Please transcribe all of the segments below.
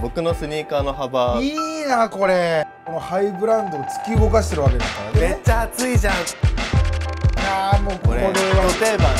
僕のスニーカーの幅。いいなこれ。このハイブランドを突き動かしてるわけですからね。めっちゃ熱いじゃん。あーもうここれれは。ド定番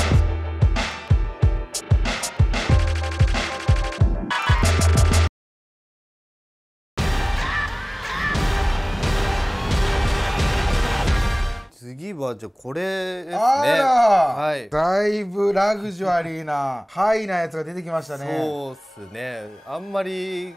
次はじゃあこれですね。あら、はい。だいぶラグジュアリーなハイなやつが出てきましたね。そうっすね。あんまり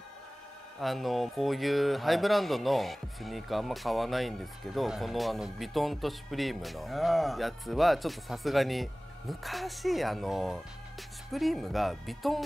あのこういうハイブランドのスニーカーあんま買わないんですけど、はい。このあのビトンとシュプリームのあやつはちょっとさすがに昔あのシュプリームがビト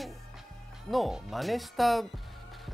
ンの真似した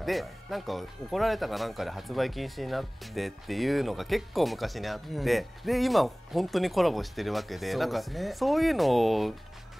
で、なんか怒られたかなんかで発売禁止になってっていうのが結構昔にあって、で今本当にコラボしてるわけでそうなんかそういうのを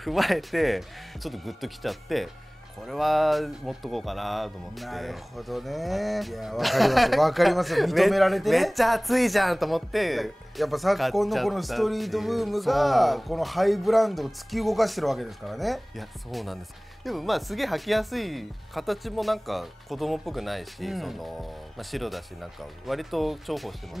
踏まえてちょっとグッときちゃってこれは持っとこうかなと思って。なるほどね。い。やわかります。わかります。よ認められて。ねめめっちゃ熱いじゃんと思って。やっぱ昨今のこのストリートブームがこのハイブランドを突き動かしてるわけですからね。いやそうなんですでもまあすげえ履きやすい形もなんか子供っぽくないし、うん。そのまあ、白だしなんか割と重宝してます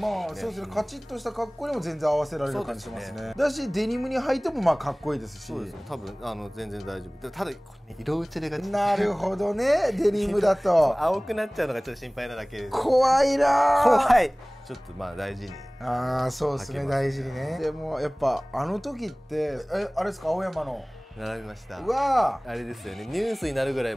よまあそうですね。カチッとした格好にも全然合わせられる感じしますそうですね。だしデニムに履いてもまあかっこいいですし。そうですね多分あの全然大丈夫。でただ色移りがなるほどね。デニムだと。青くなっちゃうのがちょっと心配なだけで怖いな。あ怖い。ちょっとまあ大事に。ああそうですね。大事にね。でもやっぱあの時ってえあれですか？青山の並びました。うわあれですよね。ニュースになるぐらい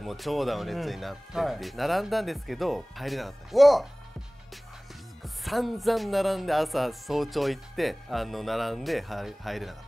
もう長蛇の列になってて、うんはい。並んだんですけど入れなかったんです。ーうわ散々並んで朝早朝行ってあの並んで入入れなかっ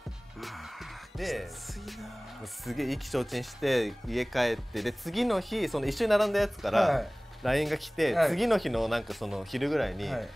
た。でついなもうすげえ意気消沈して家帰ってで次の日その一緒に並んだやつかはら LINE が来て、はい。次の日のなんかその昼ぐらいに、はい。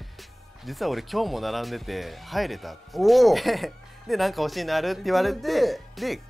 実は俺今日も並んでて入れた。おお でなんか欲しいのあるって言われてでで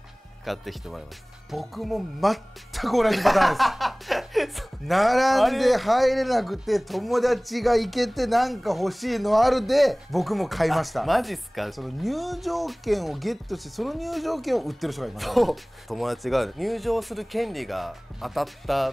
買ってきてもらいました。僕も全く同じパターンです。並んで入れなくて友達が行けてなんか欲しいのあるで僕も買いました。マジっすか？その入場券をゲットしてその入場券を売ってる人がいます。そう。友達が入場する権利が当たった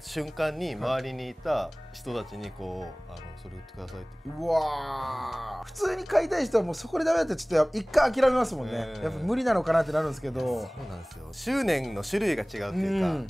瞬間に周りにいた人たちにこう「あのそれ売ってください」って。うわー。普通に買いたい人はもうそこでダメだったらちょっと一回諦めますもんね、うん。やっぱ無理なのかなってなるんですけど。そうなんですよ。執念の種類が違うっていうか、うん。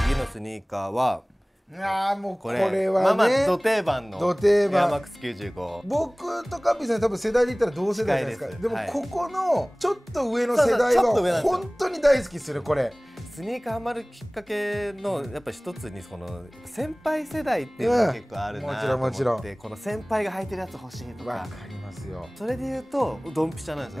次のスニーカーはあーもうここれれはね、まあま定番のど定番。エアマックス95僕とカッピーさん多分世代で言ったら同世代じゃないですか。でもここのちょっと上の世代は本当に大好きですよねこれスニーカーハマるきっかけのやっぱ一つにその先輩世代っていうのが結構あるなと思もちろんもってこの先輩が履いてるやつ欲しいとか。わかりますよ。それで言うとドンピシャなんです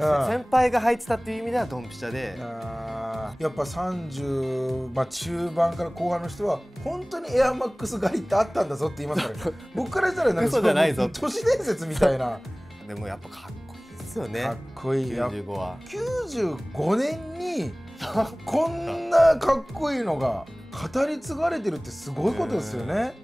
よ。うん。先輩が履いてたっていう意味ではドンピシャでやっぱ30、まあ、中盤から後半の人は本当にエアマックス狩りってあったんだぞって言いますから、ね、僕からしたらなんか嘘じゃないぞ。都市伝説みたいな。でもやっぱかっこいいですよね。かっこいい。や95は。95年に こんなかっこいいのが語り継がれてるってすごいことですよね。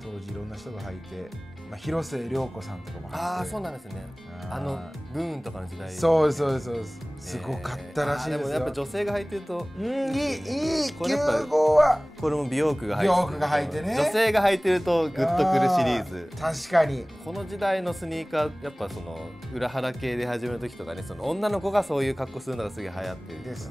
当時いろんな人が履いて、まあ、広末涼子さんとかもああそうなんですね。あのブーンとかの時代。そうですそうですそう。ですすごかったらしいですよ、えーでもやっぱ女性が履いてると。うんいいいいこれやっぱ95は。これも美容区が履いてる。美容区が履いてね。女性が履いてるとグッとくるシリーズ。確かに。この時代のスニーカーやっぱその裏腹系で始める時とかねその女の子がそういう格好するのがすげえ流行ってるです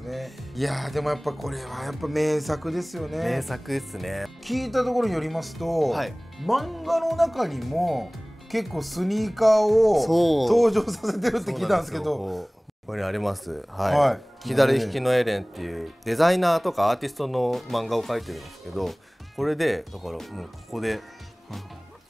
ね。いやーでもやっぱこれはやっぱ名作ですよね。名作ですね。聞いたところによりますと、はい漫画の中にも結構スニーカーを登場させてるって聞いたんですけど。こうこれあります。はい、はい。左引きのエレンっていうデザイナーとかアーティストの漫画を描いてるんですけどこれでだからもうここで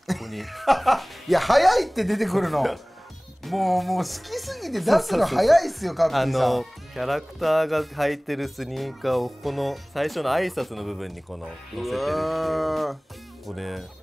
ここに。いや早いって出てくるの。もうもう好きすぎて出すの早いっすよカッピーさん。あのキャラクターが履いてるスニーカーをこの最初の挨拶の部分にこの載せてるっていう。ここでース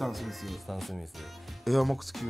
タンスミススタン・スミス。エアマックス級。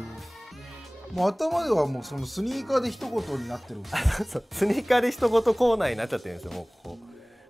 もう頭ではもうそのスニーカーで一言になってるんですよ。そうスニーカーで一言コーナーになっちゃってるんですよもうここ。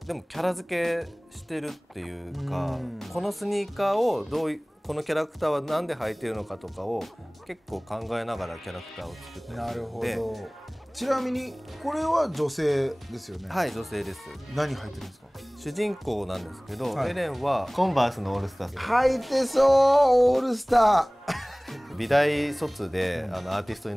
でもキャラ付けしてるっていうかうん。このスニーカーをどういこのキャラクターは何で履いてるのかとかを結構考えながらキャラクターを作ったりなるほど。ちなみにこれは女性ですよね？はい女性です。何履いてるんですか？主人公なんですけど、はい。エレンはコンバースのオールスターズ。履いてそうオールスタ 美大卒で、あのアーティストに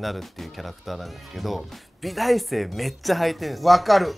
なるっていうキャラクターなんですけど、美大生めっちゃ履いてるんですーわかる、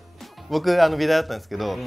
僕あの美大だったんですけど、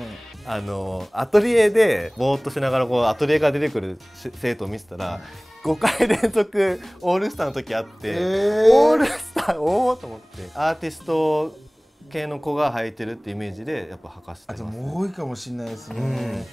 あのアトリエでぼーっとしながらこうアトリエから出てくるし生徒を見てたら、5回連続オールスターの時あって、えー。オールスターおおと思ってアーティスト系の子が履いてるってイメージでやっぱ履かせてます、もう多いかもしれないですね、うん。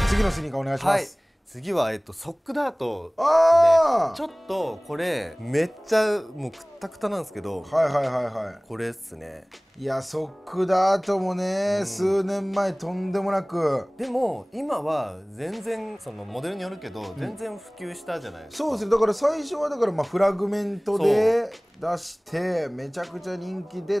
次のスニーカーお願いしまはい。す、次は、えっと、ソックダートああちょっとこれめっちゃもうくったくたなんですけど、はいはいはいはこれっすね。いいやソックダートもね、数年前とんでもなく。でも今は全然そのモデルによるけど全然普及したじゃないですか、そうですねだから最初はだからまあフラグメントで出してめちゃくちゃ人気出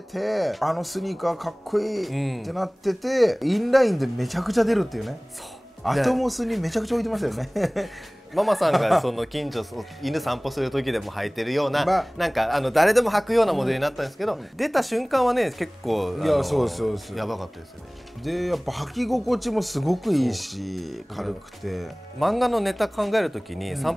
てあのスニーカーかっこいいってなってて、インラインでめちゃくちゃ出るっていうね。そうアトモスにめちゃくちゃ置いてましたよね。ママさんがその近所を犬散歩する時でも履いてるような、まあなんかあの誰でも履くようなモデルになったんですけど、出た瞬間はね結構いやそうそうやばかったですよね。でやっぱ履き心地もすごくいいし軽くて、漫画のネタ考える時に散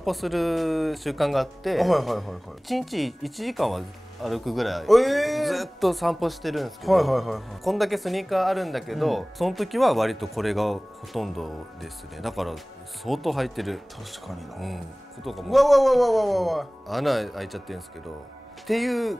歩する習慣があって、はいはいはいはい。1日1時間は歩くぐらいえー。ずっと散歩してるんですけど、はいはいはいはい。こんだけスニーカーあるんだけど、その時は割とこれがほとんどですね。だから相当履いてる、確かにな、うん、ことがうもうわわわわわわわ。穴開いちゃってるんですけど。っていう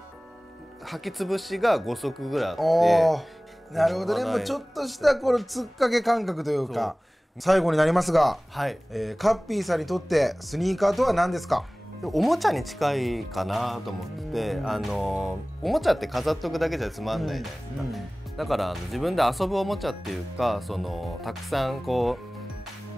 履き潰しが5足ぐらいあってなるほどね。うんもうちょっとしたこのつっかけ感覚というか最後になりますが、はい。えーカッピーさんにとってスニーカーとは何ですか？でおもちゃに近いかなと思ってうん。あのおもちゃって飾っとくだけじゃつまんないじゃないですか、だから自分で遊ぶおもちゃっていうかそのたくさんこ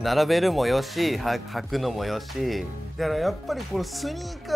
う並べるもよしは履くのもよし。だからやっぱりこのスニーカ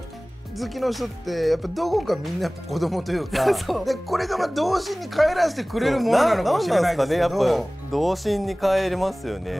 ー好きの人ってやっぱどこかみんな子供というかうでこれがまあ童心に帰らせてくれるものなのかもしれないですけどななんすかねやっぱ童心に帰れますよね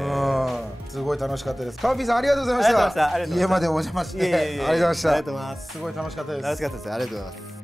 すごい楽しかったですカーピーさんありがとうございましたましたました家までお邪魔してありがとうございましたありがとうございますすごい楽しかったです楽しかったですありがとうございます